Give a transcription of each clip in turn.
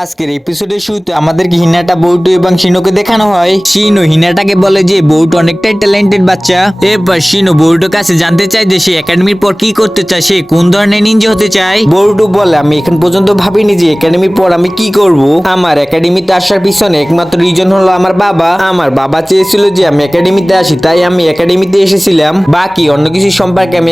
আজকের এপিসোডের শুরুতে আমাদেরকে হিনাটা, বউটু এবং শিনোকে দেখানো হয়। শিনো হিনাটাকে বলে যে, বউটু অনেকটাই ট্যালেন্টেড বাচ্চা। এরপর শিনো বউটুর কাছে জানতে চায় যে, সে একাডেমির পর কি করতে চায়, সে কোন ধরনের নিনজা হতে চায়? বউটু বলে, আমি এখন পর্যন্ত ভাবিনি যে একাডেমির পর আমি কি করব। আমার একাডেমিতে আসার পিছনে একমাত্র রিজন হলো আমার বাবা। আমার বাবা চেয়েছিল যে, আমি একাডেমিতে আসি, তাই আমি একাডেমিতে এসেছিলাম। বাকি অন্য কিছু সম্পর্কে আমি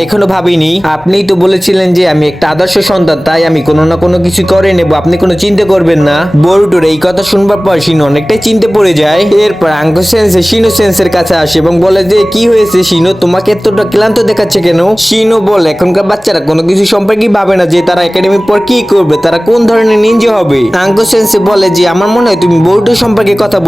এখনও ভাবিনি। আপনিই তো বলেছিলেন যে, আমি একটা আদর্শ সন্তান, তাই আমি কোনো না কোনো কিছু করে নেব। আপনি কোনো চিন্তা করবেন না। বরুটোর এই কথা শুনবার পর শিনো অনেকটাই চিনতে পড়ে যায়। এরপর আঙ্কো সেন্সে শিনো সেন্সের কাছে আসে এবং বলে যে, কি হয়েছে শিনো? তোমাকে এতটা ক্লান্ত দেখাচ্ছে কেন? শিনো বলে, এখনকার বাচ্চারা কোনো কিছু সম্পর্কে ভাবে না যে, তারা একাডেমির পর কি করবে? তারা কোন ধরনের নিনজা হবে? আঙ্কো সেন্সে বলে যে, আমার মনে হয় তুমি বৌটু সম্পর্কে কথা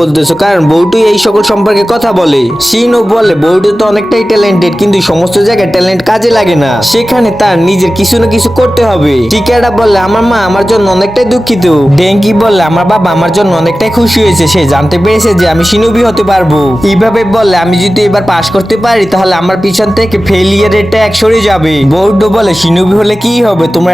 বলতেছো, কারণ বৌটু এই সকল সম্পর্কে কথা বলে। শিনো বলে বৌটু তো অনেকটাই ট্যালেন্টেড কিন্তু সমস্ত জায়গায় ট্যালেন্ট কাজে লাগে না। সেখানে তার নিজের কিছু না কিছু করতে হবে। টিকাটা বলে, আমার মা আমার জন্য অনেকটাই দুঃখিত। ডেঙ্কি বলে আমার বাবা আমার জন্য অনেকটাই খুশি হয়েছে, সে জানতে পেরেছে যে আমি সিনুবি হতে পারব। এইভাবে বলে আমি যদি এবার পাশ করতে পারি, তাহলে আমার পিছন থেকে ফেলিয়ারের ট্যাগ সরে যাবে। বৌদ্ধ বলে সিনুবি হলে কি হবে? তোমরা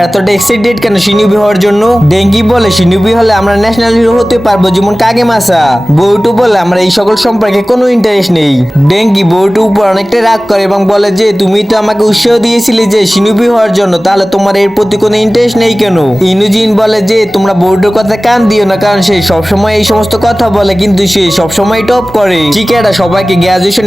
এতটা এক্সাইটেড কেন সিনুবি হওয়ার জন্য? ডেঙ্কি বলে সিনুবি হলে আমরা ন্যাশনাল হিরো হতে পারব যেমন কাগে মাসা বৌটু বলে, আমরা এই সকল সম্পর্কে কোনো ইন্টারেস্ট নেই। ডেঙ্কি বৌটু উপর অনেকটা রাগ করে এবং বলে যে, তুমি তো আমাকে উৎসাহ দিয়েছিলে যে সিনুবি হওয়ার জন্য, তাহলে তোমার এর প্রতি কোনো ইন্টারেস্ট নেই কেন? ইনুজিন বলে যে, তোমরা বৌটুর কথা কান দিও না, কারণ সে সবসময় এই সমস্ত কথা বলে, কিন্তু সে সবসময় টপ করে। চিকেটা সবাইকে গ্রাজুয়েশন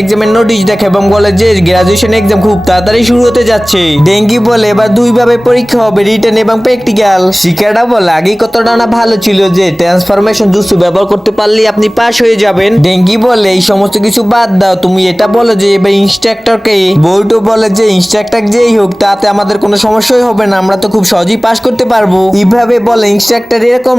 এক্সামের নোটিশ দেখে এবং বলে যে গ্রাজুয়েশন এক্সাম খুব তাড়াতাড়ি শুরু হতে যাচ্ছে। ডেঙ্গি বলে এবার দুই ভাবে পরীক্ষা হবে রিটেন এবং প্র্যাকটিক্যাল শিকারা বলে আগেই কতটা না ভালো ছিল যে ট্রান্সফরমেশন জুসু ব্যবহার করতে পারলে আপনি পাস হয়ে যাবেন। ডেঙ্গি বলে এই সমস্ত কিছু বাদ দাও, তুমি এটা বলো যে এবার ইনস্ট্রাক্টরকে বউটো বলে যে ইনস্ট্রাক্টর যেই হোক, তাতে আমাদের কোনো সমস্যাই হবে না, আমরা তো খুব সহজেই পাস করতে পারব। এইভাবে বলে ইনস্ট্রাক্টর এরকম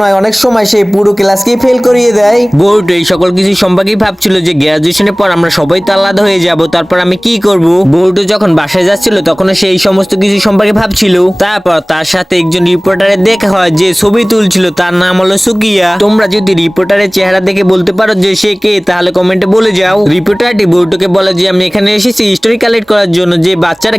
নয়, অনেক সময় সে পুরো ক্লাসকে ফেল করিয়ে দেয়। বউটো এই সকল কিছু সম্পর্কেই ভাবছিল যে গ্রাজুয়েশনের পর আমরা সবাই তো আলাদা হয়ে যাব, তারপর আমি কি করব? বউটো যখন বাসায় যাচ্ছিল তখন সে এই সমস্ত কিছু সম্পর্কে ভাবছিল। তারপর তার সাথে একজন রিপোর্টারের দেখা হয়, যে ছবি তুলছিল, তার নাম হলো সুকিয়া। তোমরা যদি রিপোর্টারের চেহারা দেখে বলতে পারো যে সে কে, তাহলে কমেন্টে বলে যাও। রিপোর্টারটি বউটোকে বলে যে, আমি এখানে এসেছি স্টোরি কালেক্ট করার জন্য, যে বাচ্চারা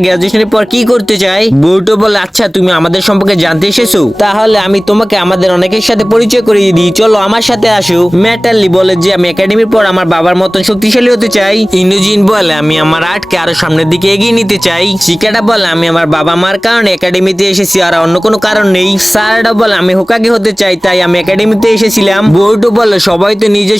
গ্রাজুয়েশনের পর কি করতে চায়? বউটো বলে আচ্ছা তুমি আমাদের সম্পর্কে জানতে এসেছ। তাহলে আমি তোমাকে আমাদের অনেকের সাথে পরিচয় করিয়ে দিই। চলো আমার সাথে আসো। ম্যাটারলি বলে যে, আমি একাডেমির পর আমার বাবার মতন শক্তিশালী হতে চাই। ইন্দুজিন বলে, আমি আমার আর্টকে আরও সামনের দিকে এগিয়ে নিতে চাই। শিকাটা বলে, আমি আমার বাবা মার কারণে একাডেমিতে এসেছি, আর অন্য কোনো কারণ নেই। সারাটা বলে, আমি হোকাগে হতে চাই, তাই আমি একাডেমিতে এসেছিলাম। বউটু বলে, সবাই তো নিজের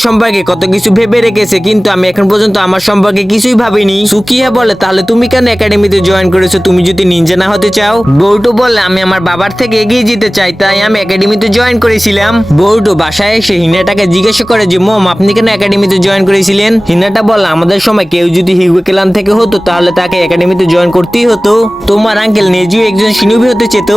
সম্পর্কে কত কিছু ভেবে রেখেছে, কিন্তু আমি এখন পর্যন্ত আমার সম্পর্কে কিছুই ভাবিনি। সুকিয়া বলে, তাহলে তুমি কেন একাডেমিতে জয়েন করেছ? তুমি যদি নিনজা না হতে চাও? বউটু বলে, আমি আমার বাবার থেকে এগিয়ে যেতে চাই, তাই আমি একাডেমিতে জয়েন করেছিলাম। বউটু বাসায় এসে হিনাটাকে জিজ্ঞাসা করে যে, মম, আপনি কেন একাডেমিতে জয়েন করেছিলেন? হিনাটা বলে আমাদের সময় কেউ যদি হিউগো কেলান থেকে হতো, তাহলে তাকে একাডেমিতে জয়েন করতেই হতো। তোমার আঙ্কেল নিজেও একজন সিনুবি হতে চেত,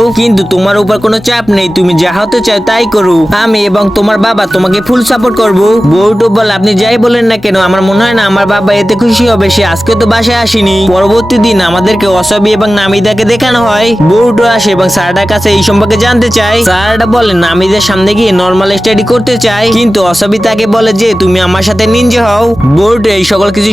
কিন্তু তোমার উপর কোনো চাপ নেই, তুমি যা হতে চাও তাই করো। আমি এবং তোমার বাবা তোমাকে ফুল সাপোর্ট করব। বউটু বলে আপনি যাই বলেন না কেন, আমার মনে হয় না আমার বাবা এতে খুশি হবে, সে আজকে তো বাসায় আসেনি। পরবর্তী দিন আমাদেরকে অসবি এবং নামিদাকে দেখানো হয়। বউটু আসে এবং স্যারটার কাছে এই সম্পর্কে জানতে চায়। স্যারটা বলে, নামিদের সামনে গিয়ে নর্মাল স্টাডি করতে চায়। কিন্তু অসবি তাকে বলে যে, তুমি আমার সাথে নিনজে হও। বোর্ড এই সকল কিছু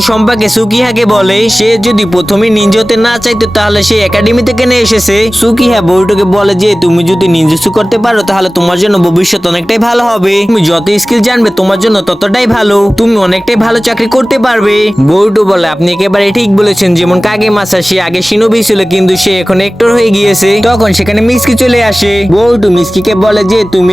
সম্পর্কে সুকিহাকে বলে, সে যদি প্রথমে নিনজে হতে না চাইতো, তাহলে সে একাডেমি থেকে নিয়ে এসেছে। সুকিহা বোর্ডকে বলে যে, তুমি যদি নিনজুসু করতে পারো, তাহলে তোমার জন্য ভবিষ্যৎ অনেকটাই ভালো হবে। তুমি যত স্কিল জানবে, তোমার জন্য ততটাই ভালো। তুমি অনেকটাই ভালো চাকরি করতে পারবে। বৌটু বলে, আপনি একেবারে ঠিক বলেছেন, যেমন কাগে মাসা সে আগে সিনোবি ছিল, কিন্তু সে এখন একটর হয়ে গিয়েছে। তখন সেখানে মিসকি চলে আসে। বৌটু মিসকিকে বলে যে, তুমি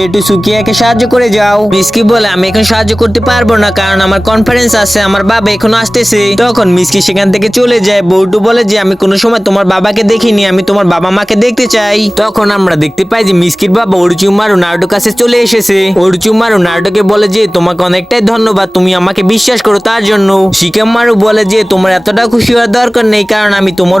একটু সুকিয়াকে সাহায্য করে যাও। মিসকি বলে, আমি এখন সাহায্য করতে পারব না, কারণ আমার কনফারেন্স আছে, আমার বাবা এখনও আসতেছে। তখন মিসকি সেখান থেকে চলে যায়, বৌটু বলে যে, আমি কোনো সময় তোমার বাবাকে দেখিনি, আমি তোমার বাবা মাকে দেখতে চাই। তখন আমরা দেখতে পাই যে মিসকির বাবা অরুচুমারু নারুটোর কাছে চলে এসেছে। অরুচুমারু নারুটোকে বলে যে, তোমাকে অনেকটাই ধন্যবাদ, তুমি আমাকে বিশ্বাস করো তার জন্য। শিকামারু বলে যে, তোমার এতটা খুশি হওয়ার দরকার নেই, কারণ আমি তোমার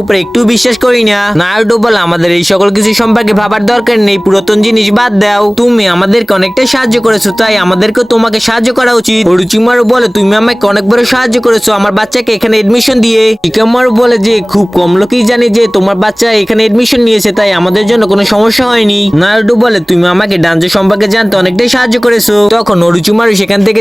উপরে একটু বিশ্বাস করি না। নারুটো বলে, আমাদের এই সকল কিছু সম্পর্কে ভাবার দরকার নেই, পুরাতন জিনিস বাদ দাও। তুমি আমাদেরকে অনেকটাই সাহায্য করেছ, তাই আমাদেরকে তোমাকে সাহায্য করা উচিত। অরুচিমারু বলে, তুমি আমাকে অনেক বড় সাহায্য করেছ, আমার বাচ্চাকে এখানে এডমিশন দিয়ে। শিকামারু বলে যে, খুব কম লোকই জানে যে, তোমার বাচ্চা এখানে এডমিশন নিয়েছে, তাই আমাদের জন্য কোনো সমস্যা হয়নি। নারুটো বলে, তুমি আমাকে ডান্স সম্পর্কে জানতে অনেকটাই সাহায্য করেছ। তখন অরুচুমারু সেখান থেকে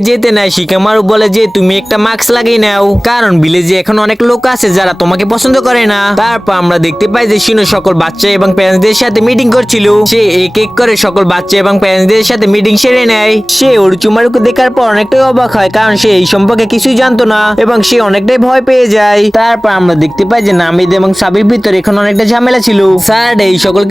যেতে নেয়। শিকামারু বলে যে, তুমি একটা মাস্ক লাগিয়ে নাও, কারণ ভিলেজে এখন অনেক লোক আছে যারা তোমাকে পছন্দ করে না। তারপর আমরা দেখতে পাই যে, শিনো সকল বাচ্চা এবং প্যারেন্টসদের সাথে মিটিং করছিল। সে এক এক করে সকল বাচ্চা এবং parents প্যারেন্টসদের সাথে মিটিং সেরে নেয়। সে অরুচুমারুকে দেখার পর অনেকটাই অবাক হয়, কারণ সে এই সম্পর্কে কিছুই জানতো না এবং সে অনেকটাই ভয় পেয়ে যায়। তারপর আমরা দেখতে পাই যে নামিদ এবং সাবির ভিতরে এখন অনেকটা ঝামেলা ছিল। স্যার এই সকল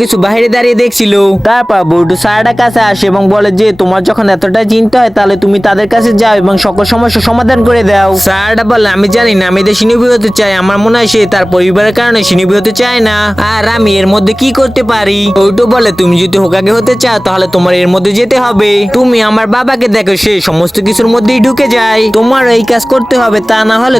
কিছু বাইরে দাঁড়িয়ে দেখছিল। তারপর বউটু স্যারটার কাছে আসে এবং বলে যে, তোমার যখন এতটা চিন্তা হয়, তাহলে তুমি তাদের কাছে যাও এবং সকল সমস্যার সমাধান করে দাও। স্যারটা বলে, আমি জানি না আমি সিনিবি হতে চাই আমার মনে হয় সে তার পরিবারের কারণে সিনিবি হতে চায় না। আর আমি এর মধ্যে কি করতে পারি? বউটু বলে, তুমি যদি হোকাগে হতে চাও, তাহলে তোমার এর মধ্যে যেতে হবে। তুমি আমার বাবাকে দেখো, সে সমস্ত কিছুর মধ্যেই ঢুকে যায়। তোমার এই কাজ করতে হবে, তা না হলে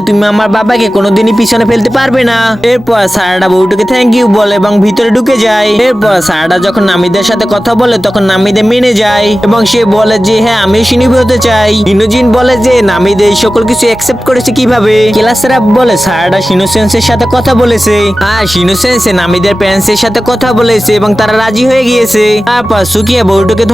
তুমি আমার বাবাকে কোনোদিনই পিছনে ফেলতে পারবে না। এরপর সারাটা বউটুকে থ্যাংক ইউ বলে এবং ভিতরে ঢুকে যায়। এরপর সারাটা যখন নামিদের সাথে কথা বলে, তখন নামিদে মেনে যায় এবং সে বলে যে হ্যাঁ আমি সিনিবি হতে চাই। ইনোজিন বলে যে, নামিদে এই সকল কিছু অ্যাকসেপ্ট করেছে কীভাবে? ক্লাসেরা বলে, সারাটা সিনোসেন্সের সাথে কথা বলেছে। আর সিনোসেন্সে নামিদের প্যারেন্টসের সাথে কথা বলেছে এবং তারা রাজি হয়ে গিয়েছে। তারপর সুকিয়া বউটুকে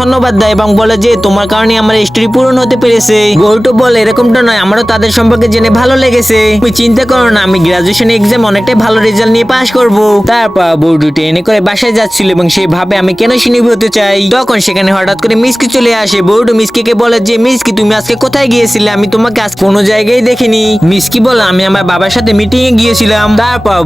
ধন্যবাদ দেয় এবং বলে যে, তোমার কারণে আমার স্টোরি পূরণ হতে পেরেছে। বউটু বলে, এরকমটা নয়, আমারও তাদের সম্পর্কে জেনে ভালো লেগেছে। তুমি চিন্তা করো না, আমি গ্রাজুয়েশন এক্সাম অনেকটাই ভালো রেজাল্ট নিয়ে পাশ করব। তারপর বউটু ট্রেনে করে বাসায় যাচ্ছিল, এবং সে ভাবে আমি কেন সিনিবি হতে চাই? তখন সেখানে হঠাৎ করে মিসকি চলে আসে। বউটু মিসকিকে বলে যে, মিসকি, তুমি আজকে কোথায় গিয়েছিলে? আমি তোমাকে আজ কোনো জায়গায় দেখিনি। মিসকি বলে, আমি আমার বাবার সাথে মিটিং এ গিয়েছিলাম। তারপর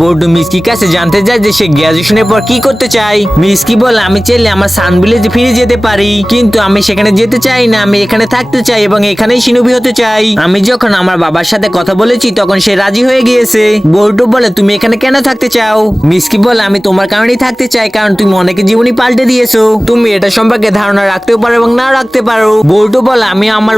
বৌডু মিসকি কাছে জানতে চায় যে, সে গ্রাজুয়েশনের পর কি করতে চায়। মিসকি বলে, আমি চাইলে আমার সান ভিলেজে ফিরে যেতে পারি। কিন্তু আমি সেখানে যেতে চাই না, আমি এখানে থাকতে চাই এবং এখানেই সিনুবি হতে চাই। আমি যখন আমার বাবার সাথে কথা বলেছি, তখন সে রাজি হয়ে গিয়েছে। বউটু বলে, তুমি এখানে কেন থাকতে চাও? মিসকি বলে, আমি তোমার কারণেই থাকতে চাই, কারণ তুমি অনেকে জীবনই পাল্টে দিয়েছ। তুমি এটা সম্পর্কে ধারণা রাখতেও পারো এবং না রাখতে পারো। বউটু বলে, আমি আমার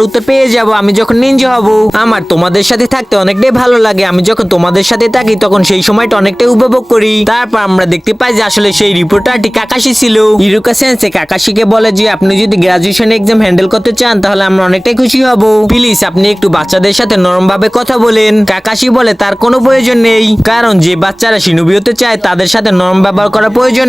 উত্তর পেয়ে যাব, আমি যখন নিঞ্জা হব, আমার তোমাদের সাথে থাকতে অনেকটাই ভালো লাগে। আমি যখন তোমাদের সাথে থাকি, তখন সেই সময়টা অনেকটাই উপভোগ করি। তারপর আমরা দেখতে পাই যে, আসলে সেই রিপোর্টারটি কাকাশি ছিল। ইরুকা সেন্সে কাকাশিকে বলে যে আপনি যদি গ্রাজুয়েশন এক্সাম হ্যান্ডেল করতে চান, তাহলে আমরা অনেকটাই খুশি হব। প্লিজ আপনি একটু বাচ্চাদের সাথে নরম ভাবে কথা বলেন। কাকাশি বলে, তার কোনো প্রয়োজন নেই। কারণ যে বাচ্চারা সিনুবি হতে চায়, তাদের সাথে নরম ব্যবহার করার প্রয়োজন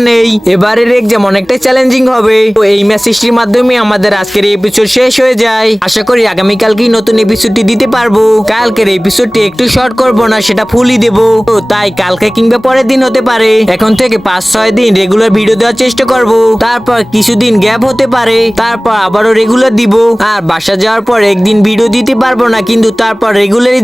নেই। এবারের এক্সাম অনেকটাই চ্যালেঞ্জিং হবে। তো এই মেসেজটির মাধ্যমে আমাদের আজকের এপিসোড শেষ হয়ে যায়। আশা করি আগামীকালকেই নতুন এপিসোডটি দিতে পারব। কালকের এপিসোডটি একটু শর্ট করব না, সেটা ফুলই দেবো। তো তাই কালকে কিংবা পরের দিন হতে পারে। এখন থেকে পাঁচ, ছয় দিন রেগুলার ভিডিও দেওয়ার চেষ্টা করব। তারপর কিছুদিন গ্যাপ হতে পারে। তারপর আবারও রেগুলার দিব। আর বাসা যাওয়ার পর একদিন ভিডিও দিতে পারব না, কিন্তু তারপর রেগুলারই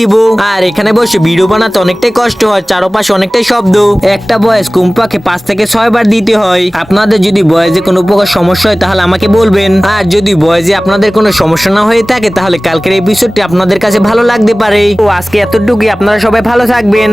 দিব। আর এখানে বসে ভিডিও বানাতে অনেকটাই কষ্ট হয়, চারপাশে অনেকটাই শব্দ। একটা বয়স কুম্পাকে পাঁচ থেকে ছয় বার দিতে হয়। আপনাদের যদি বয়সে কোনো প্রকার সমস্যা হয়, তাহলে আমাকে বলবেন। আর যদি বয়সে আপনাদের কোনো সমস্যা না হয়ে থাকে, তাহলে কালকের এপিসোডটি আপনাদের কাছে ভালো লাগতে পারে। তো আজকে এতটুকুই, আপনারা সবাই ভালো থাকবেন।